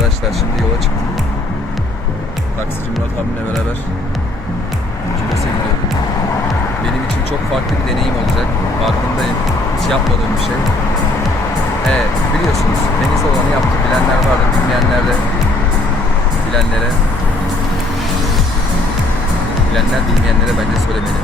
Arkadaşlar şimdi yola çıktık. Taksici Murat abimle beraber Kilis'e gidiyorum. Benim için çok farklı bir deneyim olacak. Farkındayım. Hiç yapmadığım bir şey. Evet biliyorsunuz deniz olanı yaptım. Bilenler vardır, bilmeyenler de bilenlere bilenler bilmeyenlere bence söylemeli.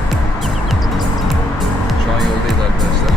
Şu an yoldayız arkadaşlar.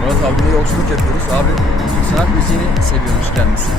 Murat abiyle yolculuk yapıyoruz. Abi sanat müziğini seviyormuş kendisi.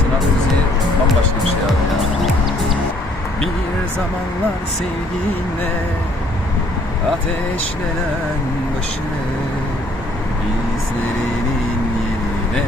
Sanat müziği bambaşka bir şey abi ya. Bir zamanlar sevginle ateşlenen başını izlerinin yerine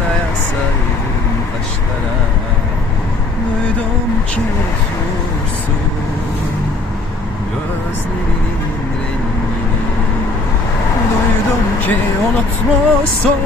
dayasaydın taşlara duydum ki otursun gözlerinin rengini duydum ki unutmuşsun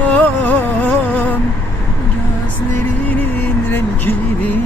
gözlerinin rengini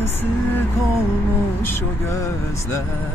Yazık olmuş o gözlerden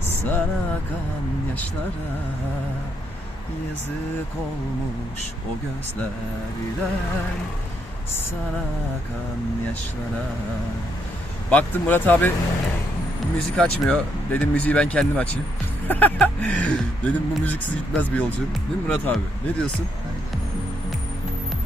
Sana kan yaşlara Yazık olmuş o gözlerden Sana kan yaşlara Baktım Murat abi müzik açmıyor. Dedim müziği ben kendim açayım. Dedim bu müziksiz gitmez bir yolcu. Değil mi Murat abi? Ne diyorsun?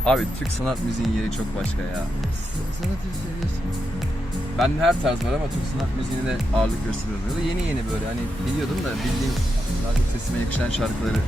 Abi Türk sanat müziğin yeri çok başka ya. Sanatı seviyorsun. Ben her tarz var ama Türk sanat müziğine de ağırlık gösteriyorum. Ya da yeni yeni böyle hani biliyordum da bildiğim daha çok sesime yakışan şarkıları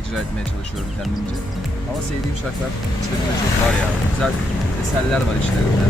icra etmeye çalışıyorum kendimce. Ama sevdiğim şarkılar içlerinde çok var ya. Güzel eserler var içlerinde.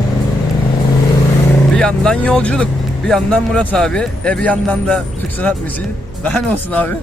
Bir yandan yolculuk, bir yandan Murat abi, e bir yandan da Türk sanat müziği. Daha ne olsun abi?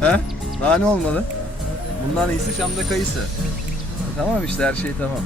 He? Daha ne olmalı? Bundan iyisi Şam'da kayısı. Tamam işte her şey tamam.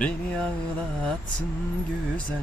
Beni ağlattın güzel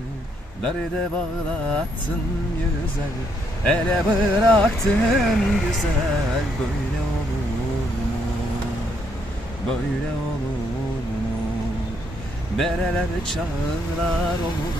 Derde bağlattın güzel Ele bıraktın güzel Böyle olur mu? Böyle olur mu? Dereler çağlar olur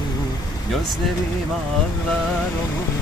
Gözlerim ağlar olur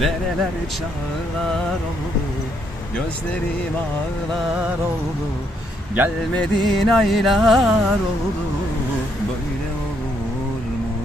Dereler çağlar olur Gözlerim ağlar oldu Gelmedin aylar oldu Böyle olur mu?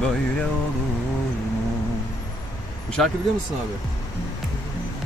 Böyle olur mu? Bu şarkı biliyor musun abi?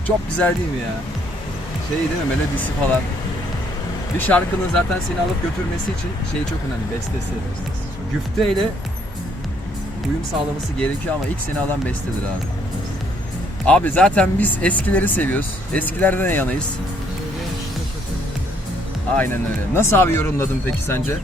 Çok güzel değil mi ya? Şey değil mi melodisi falan. Bir şarkının zaten seni alıp götürmesi için şey çok önemli bestesi. Güfte ile uyum sağlaması gerekiyor ama ilk seni alan bestedir abi. Abi zaten biz eskileri seviyoruz. Eskilerden yanayız. Aynen öyle. Nasıl abi yorumladın peki sence?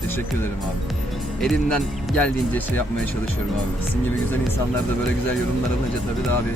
Teşekkür ederim abi. Elimden geldiğince şey yapmaya çalışıyorum abi. Sizin gibi güzel insanlar da böyle güzel yorumlar alınca tabii daha bir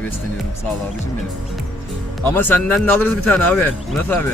hevesleniyorum. Sağ ol abicim benim. Ama senden de alırız bir tane abi. Murat abi.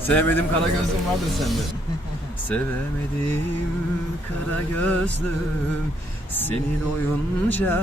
Sevmedim kara gözlüm vardır sende. Sevemedim kara gözlüm seni doyunca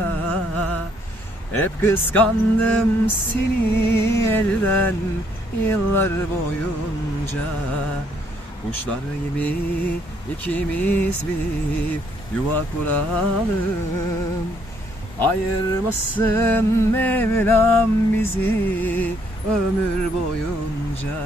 Hep kıskandım seni elden yıllar boyunca. Kuşlar gibi ikimiz bir yuva kuralım. Ayırmasın Mevlam bizi ömür boyunca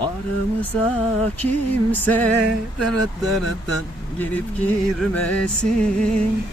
Aramıza kimse dırıt dırıttan gelip girmesin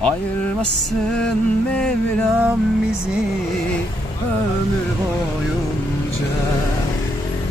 Ayırmasın Mevlam bizi ömür boyunca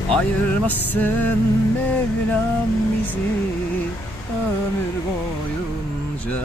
Ayırmasın Mevlam bizi ömür boyunca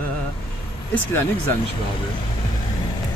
Eskiden ne güzelmiş bu abi.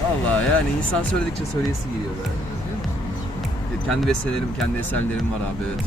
Vallahi yani insan söyledikçe söyleyesi geliyor be. Kendi bestelerim, kendi eserlerim var abi evet.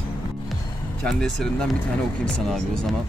Kendi eserimden bir tane okuyayım sana abi o zaman.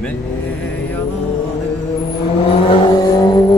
Ne yalanın,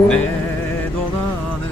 ne dolanın,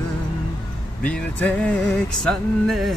bir tek senle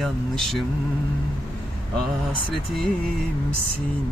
yanlışım. Hasretimsin,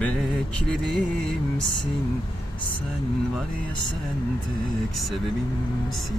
bekledimsin. Sen var ya sen tek sebebimsin.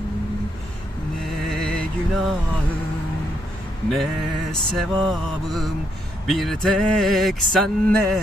Ne günahım, ne sevabım. Bir tek senle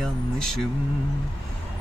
yanlışım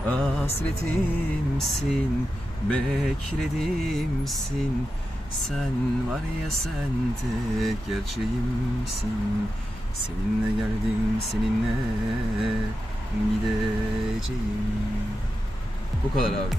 Hasretimsin bekledimsin Sen var ya sen tek gerçeğimsin Seninle geldim seninle gideceğim Bu kadar abi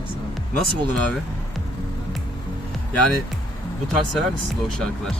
Nasıl abi? Nasıl buldun abi? Yani bu tarz sever misin slow şarkılar?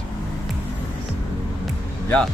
Ya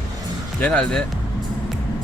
genelde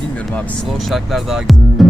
bilmiyorum abi slow şarkılar daha güzel.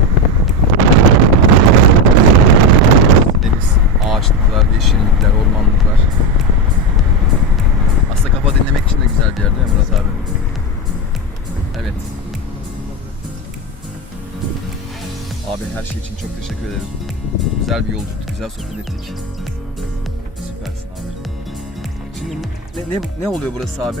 Ne, oluyor burası abi?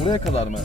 Buraya kadar mı?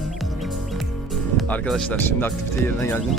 Arkadaşlar şimdi aktivite yerine geldim.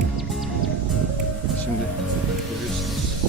Şimdi görüyorsunuz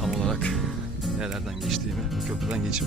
tam olarak nelerden geçtiğimi. Bu köprüden geçip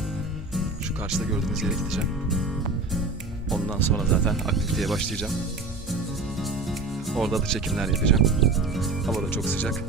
şu karşıda gördüğünüz yere gideceğim. Ondan sonra zaten aktiviteye başlayacağım. Orada da çekimler yapacağım. Hava da çok sıcak.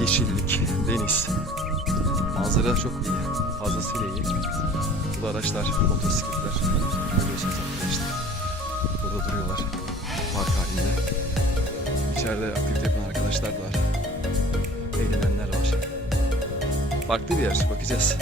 Yeşillik, deniz. Manzara çok iyi. Fazlasıyla iyi. Bu araçlar, motosikletler. Görüyorsunuz arkadaşlar. Burada duruyorlar. Park halinde. İçeride aktivite yapan arkadaşlar da var. Eğlenenler var. Farklı bir yer. Bakacağız.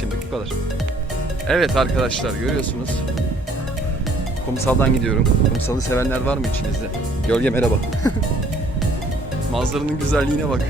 Şimdi bu kadar. Evet arkadaşlar görüyorsunuz. Kumsaldan gidiyorum. Kumsalı sevenler var mı içinizde? Gölge merhaba. Manzaranın güzelliğine bak.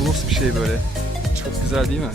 Bu nasıl bir şey böyle? Çok güzel değil mi?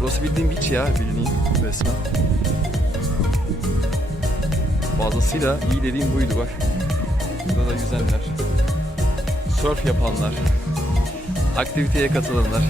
Burası bildiğin beach ya bildiğin resmen. Fazlasıyla iyi dediğim buydu bak. Burada da yüzenler. Surf yapanlar. Aktiviteye katılanlar.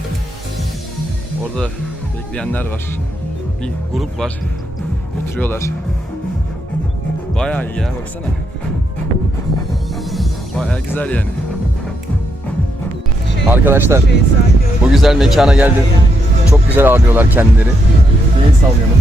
Orada bekleyenler var. Bir grup var. Oturuyorlar. Bayağı iyi ya baksana. Bayağı güzel yani. Arkadaşlar bu güzel mekana geldim. Çok güzel ağırlıyorlar kendileri. El sallayalım.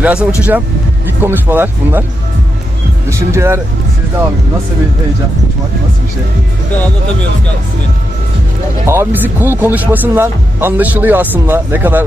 Birazdan uçacağım. İlk konuşmalar bunlar. Düşünceler sizde abi. Nasıl bir heyecan uçmak? Nasıl bir şey? Buradan anlatamıyoruz kendisini. Abimizin cool konuşmasından anlaşılıyor aslında ne kadar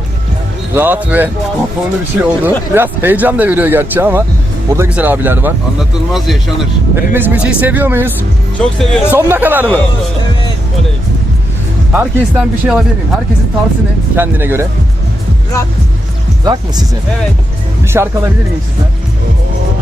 rahat ve konforlu bir şey oldu. Biraz heyecan da veriyor gerçi ama burada güzel abiler var. Anlatılmaz yaşanır. Hepimiz müziği seviyor muyuz? Çok seviyorum. Sonuna kadar mı? Oley. Herkesten bir şey alabilir miyim? Herkesin tarzı ne kendine göre? Rock. Rock mı sizin? Evet. Bir şarkı alabilir miyim sizden?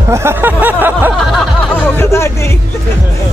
O kadar değil.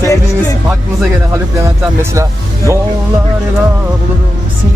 Sevdiğiniz, aklınıza gelen Haluk Levent'ten mesela Yollarla bulurum seni.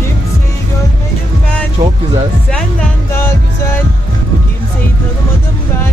Kimseyi görmedim ben. Çok güzel. Senden daha güzel. Kimseyi tanımadım ben.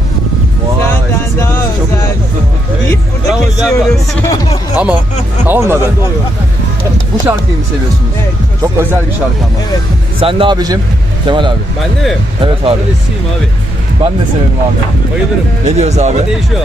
Vay, Senden daha çok özel. Deyip burada Bravo, kesiyoruz. Ama olmadı. Bu şarkıyı mı seviyorsunuz? Evet, çok Çok özel bir şarkı ama. Evet. Sen de abicim? Kemal abi. Ben de mi? Evet abi. Öylesiyim abi. Ben de severim abi. Bayılırım. Ne diyoruz Ama abi? değişiyor.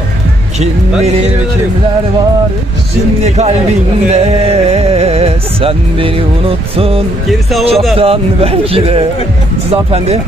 Kim Ben bilir kimler var şimdi kalbinde Sen beni unuttun Gerisi havada. çoktan belki de Siz hanımefendi?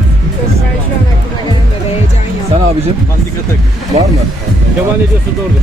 Sen abicim? Handika tak. Var mı? Kemal ne diyorsa doğrudur.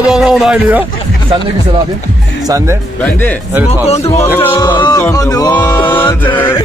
O da ona onaylıyor. Sen de güzel abim. Sen de? Ben de. Evet Smoke abi. on the water. Yakışıklı. On the water.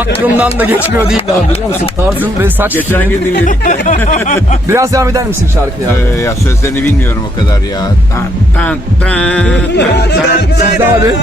Aklımdan da geçmiyor değil abi biliyor musun? Tarzın ve saç Geçen gün dinledik. Biraz devam eder misin şarkıya? Ee, ya sözlerini bilmiyorum o kadar ya. Tan tan tan tan tan Siz de abi.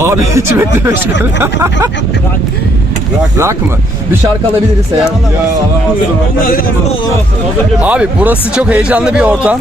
Abi hiç beklemiş. Rock. Rock mı? Bir şarkı alabiliriz eğer. Ya alamazsın. Abi burası çok heyecanlı bir ortam.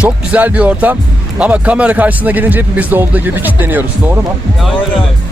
Çok güzel bir ortam. Ama kamera karşısına gelince hepimiz de olduğu gibi bir kitleniyoruz. Doğru mu?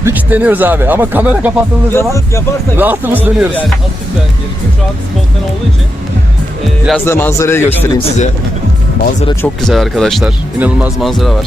Bir kitleniyoruz abi. Ama kamera kapatıldığı zaman rahatımız dönüyoruz. Yani azıcık da gerekiyor. Şu an spontane olduğu için. e, Biraz da manzarayı göstereyim size. Manzara çok güzel arkadaşlar. İnanılmaz manzara var.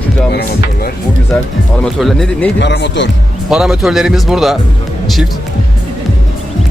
Uçacağımız Paramotorlar. bu güzel. Parametörler neydi? neydi? Paramotor. Parametörlerimiz burada. çift.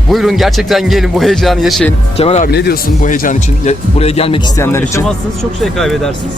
Buyurun gerçekten gelin bu heyecanı yaşayın. Kemal abi ne diyorsun bu heyecan için? Ya- Buraya gelmek isteyenler için. Yaşamazsınız çok şey kaybedersiniz.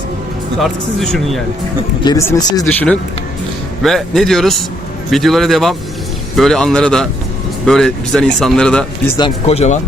Artık siz düşünün yani. Gerisini siz düşünün. Ve ne diyoruz? Videolara devam. Böyle anlara da, böyle güzel insanlara da bizden kocaman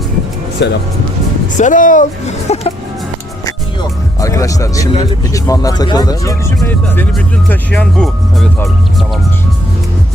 selam. Selam! Arkadaşlar şimdi ekipmanlar takıldı. Seni bütün taşıyan bu. Evet abi tamamdır.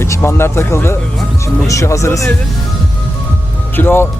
Ekipmanlar takıldı. Şimdi uçuşa hazırız. Kilo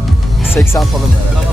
80 falan herhalde.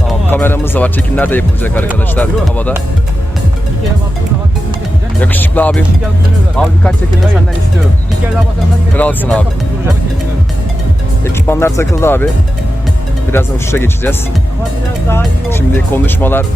Tamam kameramız da var. Çekimler de yapılacak arkadaşlar havada. Yakışıklı abim. Abi birkaç çekimde senden istiyorum. Kralsın abi. Ekipmanlar takıldı abi. Birazdan uçuşa geçeceğiz. Şimdi konuşmalar,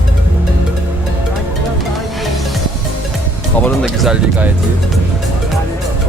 havanın da güzelliği gayet iyi.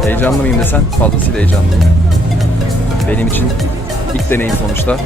Heyecanlı mıyım desen fazlasıyla heyecanlıyım. Benim için ilk deneyim sonuçta.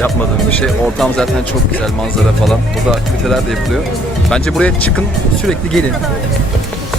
Yapmadığım bir şey. Ortam zaten çok güzel, manzara falan. Burada aktiviteler de yapılıyor. Bence buraya çıkın, sürekli gelin.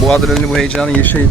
Bu adrenalini, bu heyecanı yaşayın.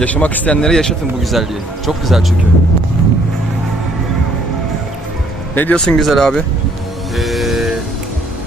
Yaşamak isteyenlere yaşatın bu güzelliği. Çok güzel çünkü. Ne diyorsun güzel abi? Ee,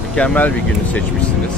mükemmel bir günü seçmişsiniz.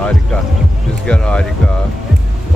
Harika. Rüzgar harika.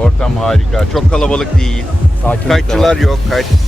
Ortam harika. Çok kalabalık değil. Sakinlik de Kayıtçılar yok.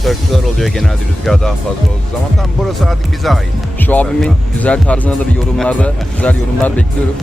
Kayıtçılar oluyor genelde rüzgar daha fazla olduğu zaman. Tam burası artık bize ait. Şu abimin güzel tarzına da bir yorumlarda güzel yorumlar bekliyorum.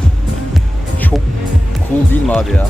Çok cool değil mi abi ya?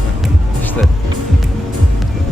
İşte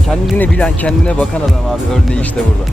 kendini bilen, kendine bakan adam abi örneği işte burada.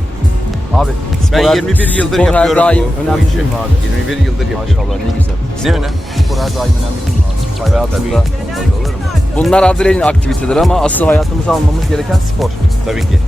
Abi spor Ben her- 21 yıldır spor her yapıyorum daim bu, bu önemli işi. değil mi abi? 21 yıldır yapıyorum. Maşallah ne güzel. Ne önemli? Spor her daim önemli değil mi abi? Hayatında. Tabii. Olur mu? Bunlar adrenalin aktiviteleri ama asıl hayatımıza almamız gereken spor. Tabii ki.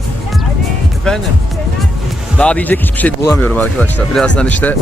Efendim? Daha diyecek hiçbir şey bulamıyorum arkadaşlar. Birazdan işte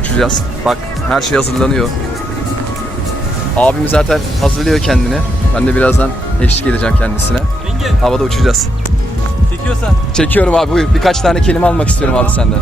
uçacağız. Bak her şey hazırlanıyor. Abim zaten hazırlıyor kendini. Ben de birazdan eşlik edeceğim kendisine. Havada uçacağız. çekiyorsan. Çekiyorum abi buyur. Birkaç tane kelime almak istiyorum abi senden.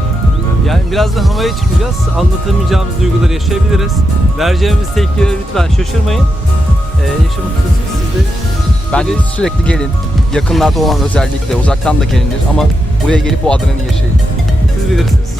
Yani biraz da havaya çıkacağız. Anlatamayacağımız duyguları yaşayabiliriz. Vereceğimiz tepkileri lütfen şaşırmayın. Ee, yaşamak istiyorsanız siz de Bence sürekli gelin. Yakınlarda olan özellikle uzaktan da gelinir ama buraya gelip bu adrenalini yaşayın. siz bilirsiniz.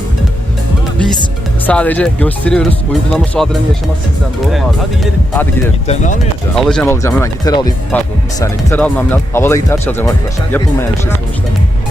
Biz sadece gösteriyoruz. Uygulaması o adrenalini yaşaması sizden doğru Evet, mu abi? hadi gidelim. Hadi gidelim. Gitarını almıyorsun. Alacağım alacağım hemen gitar alayım. Pardon bir saniye gitar almam lazım. Havada gitar çalacağım arkadaşlar. Yapılmayan bir şey sonuçta.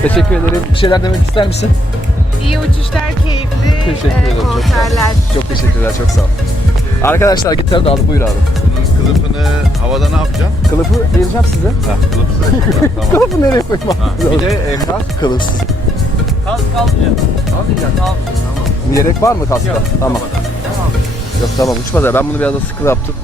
Teşekkür ederim. Bir şeyler demek ister misin? İyi uçuşlar, keyifli Teşekkür e, ederim. Çok sağ konserler. Çok teşekkürler çok sağ ol. Arkadaşlar gitarı da aldım buyur abi. Bunun kılıfını havada ne yapacaksın? Kılıfı vereceğim size. Ha, kılıfsız. tamam. Kılıfı nereye koyayım abi? Bir de e, kask. Kılıfsız. Kalk kalmayacak. Kalmayacak. Tamam. Gerek var mı kaska? Tamam. Yok tamam uçmaz ya. Ben bunu biraz da sıkı yaptım.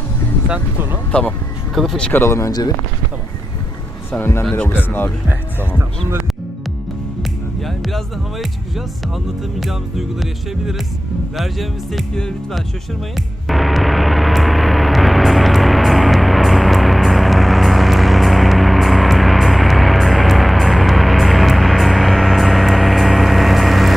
Sen tut onu. Tamam. Kılıfı çıkaralım önce bir. Tamam. Sen önlemleri alırsın abi. Tamam. Bunu da... Yani biraz da havaya çıkacağız. Anlatamayacağımız duyguları yaşayabiliriz. Vereceğimiz tepkileri lütfen şaşırmayın.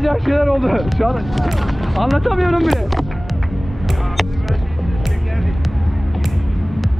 Acayip şeyler oldu. Şu an anlatamıyorum bile.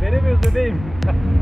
Veremiyoruz bebeğim.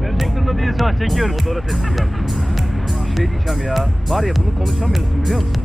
Verecek durumda değiliz şu an, çekiyoruz. Motora teslim geldi. şey diyeceğim ya. Var ya bunu konuşamıyorsun biliyor musun?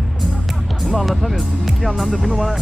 Bunu anlatamıyorsun. Ciddi anlamda bunu bana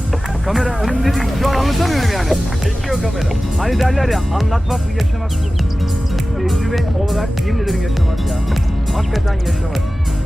kamera önünde değil. Şu an anlatamıyorum yani. Çekiyor kamera. Hani derler ya anlatmak bu yaşamak bu. Tecrübe olarak yemin ederim yaşamak ya. Hakikaten yaşamak.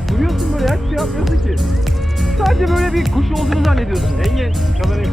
Duruyorsun böyle hiçbir şey yapmıyorsun ki. Sadece böyle bir kuş olduğunu zannediyorsun. Engin, kamerayı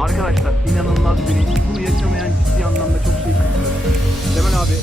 Arkadaşlar inanılmaz bir Bunu yaşamayan ciddi anlamda çok şey. Cemal abi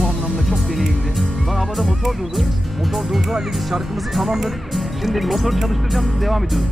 bu anlamda çok deneyimli. Lan havada motor durdu. Motor durduğu halde biz şarkımızı tamamladık. Şimdi motoru çalıştıracağım devam ediyoruz.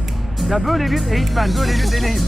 Ya böyle bir eğitmen, böyle bir deneyim.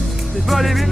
Böyle bir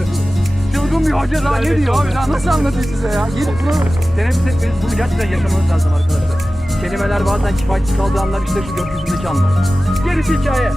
çılgın bir hoca daha ne diyor abi? Daha nasıl anlatayım size ya? Gelip bunu teneffüs etmeniz, bunu gerçekten yaşamanız lazım arkadaşlar. Kelimeler bazen kifayetsiz kaldığı anlar işte şu gökyüzündeki anlar. Gerisi hikaye.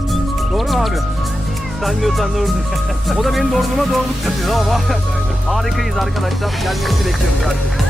Doğru mu abi? Sen diyorsan doğrudur. O da benim doğruluğuma doğruluk yapıyor ama harikayız arkadaşlar. Gelmenizi bekliyoruz artık.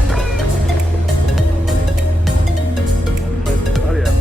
Var ya,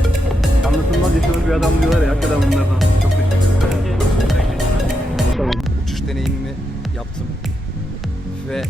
anlatılmaz yaşanır bir adam diyorlar ya, hakikaten bunlardan. Çok teşekkür ederim. Uçuş deneyimimi yaptım ve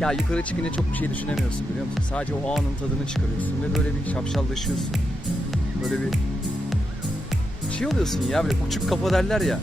ya yukarı çıkınca çok bir şey düşünemiyorsun biliyor musun? Sadece o anın tadını çıkarıyorsun ve böyle bir şapşallaşıyorsun. Böyle bir şey oluyorsun ya böyle uçuk kafa derler ya.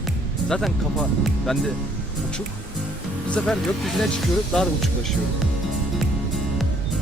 Zaten kafa bende uçuk. Bu sefer gökyüzüne çıkıyorum daha da uçuklaşıyorum.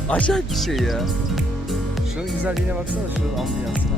Acayip bir şey ya. Şunun güzelliğine baksana şunun ambiyansına.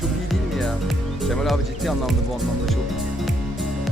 Çok iyi değil mi ya? Kemal abi ciddi anlamda bu anlamda çok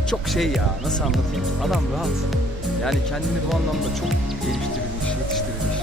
çok şey ya nasıl anlatayım adam rahat. Yani kendini bu anlamda çok geliştirilmiş, yetiştirilmiş.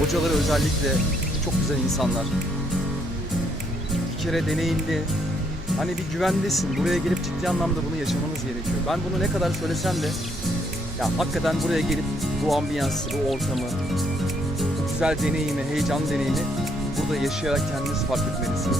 Hocaları özellikle çok güzel insanlar. Bir kere deneyimli, hani bir güvendesin. Buraya gelip ciddi anlamda bunu yaşamanız gerekiyor. Ben bunu ne kadar söylesem de ya hakikaten buraya gelip bu ambiyansı, bu ortamı, bu güzel deneyimi, heyecan deneyimi burada yaşayarak kendiniz fark etmelisiniz.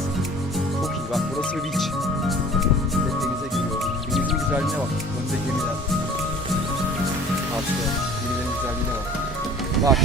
Çok iyi bak burası bir beach. Denize giriyor. Denizin güzelliğine bak. güzelliğine bak. Bak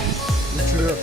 uçuruyor.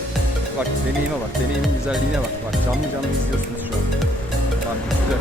Bak deneyime bak. Deneyimin güzelliğine bak. Bak canlı canlı izliyorsunuz şu an. Bak güzel.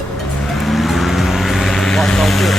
Bak kalkıyor.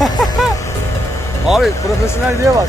Abi profesyonel diye bak.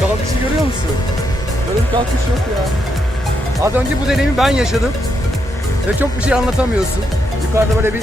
Kalkışı görüyor musun? Böyle bir kalkış yok ya. Az önce bu deneyimi ben yaşadım. Ve çok bir şey anlatamıyorsun. Yukarıda böyle bir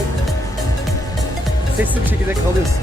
sesli bir şekilde kalıyorsun.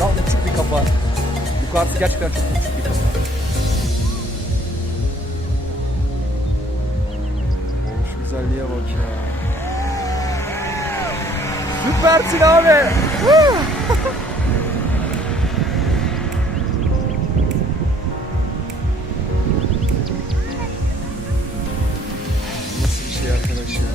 Daha uçuk bir kafa. Yukarısı gerçekten çok uçuk bir kafa. Şu güzelliğe bak ya. Süpersin abi.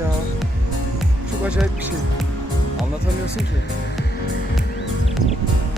ya. Çok acayip bir şey. Anlatamıyorsun ki.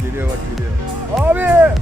Geliyor bak geliyor. Abi!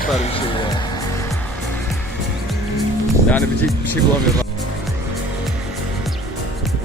Süper bir şey ya. Yani bir, bir şey bulamıyorum.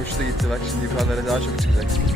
Uçtu gitti bak şimdi yukarılara daha çok çıkacak.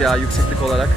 Ya yükseklik olarak.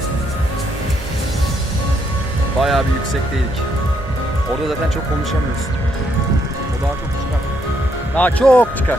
Bayağı bir yüksekteydik. Orada zaten çok konuşamıyorsun. O daha çok çıkar. Daha çok çıkar.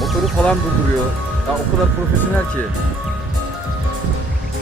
Motoru falan durduruyor. Ya o kadar profesyonel ki.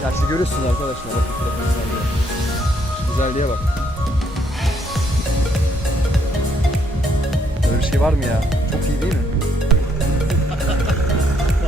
Ya işte görüyorsunuz arkadaşlar. Bak, profesyonelliği. Şu güzelliğe bak. Böyle bir şey var mı ya? Çok iyi değil mi?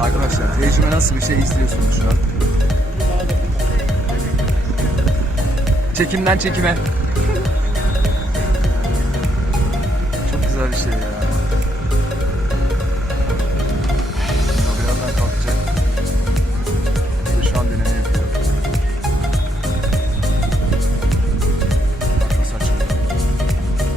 Arkadaşlar tecrübe nasıl bir şey izliyorsunuz şu an? Çekimden çekime.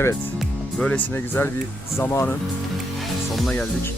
Evet, böylesine güzel bir zamanın sonuna geldik.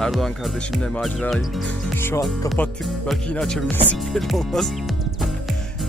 Erdoğan kardeşimle macerayı şu an kapattık. Belki yine açabiliriz. Belli olmaz.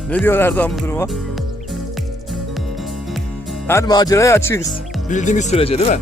ne diyor Erdoğan bu duruma? Her macerayı açığız. Bildiğimiz sürece değil mi?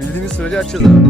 Bildiğimiz sürece açığız abi.